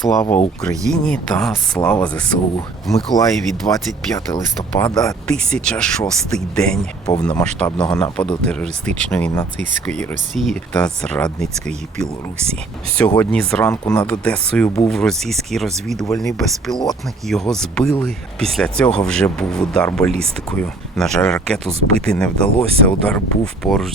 Слава Україні та слава ЗСУ. В Миколаєві 25 листопада, 1006 день повномасштабного нападу терористичної нацистської Росії та зрадницької Білорусі. Сьогодні зранку над Одесою був російський розвідувальний безпілотник. Його збили. Після цього вже був удар балістикою. На жаль, ракету збити не вдалося. Удар був поруч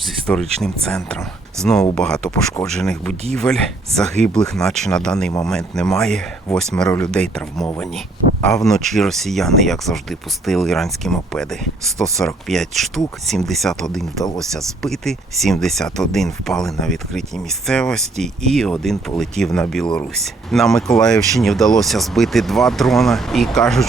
з історичним центром. Знову багато пошкоджених будівель, загиблих, наче на даний момент немає. Восьмеро людей травмовані. А вночі росіяни, як завжди, пустили іранські мопеди. 145 штук, 71 вдалося збити, 71 впали на відкритій місцевості, і один полетів на Білорусь. На Миколаївщині вдалося збити два дрона і кажуть,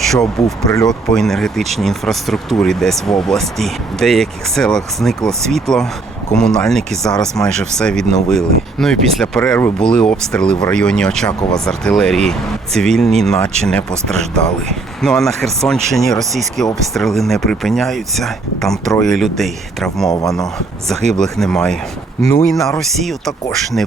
що був прильот по енергетичній інфраструктурі десь в області. В деяких селах зникло світло. Комунальники зараз майже все відновили. Ну і після перерви були обстріли в районі Очакова з артилерії. Цивільні наче не постраждали. Ну а на Херсонщині російські обстріли не припиняються. Там троє людей травмовано, загиблих немає. Ну і на Росію також не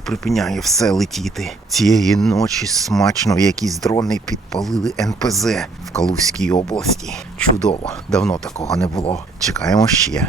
припиняє все летіти. Цієї ночі смачно якісь дрони підпалили НПЗ в Калузькій області. Чудово, давно такого не було. Чекаємо ще.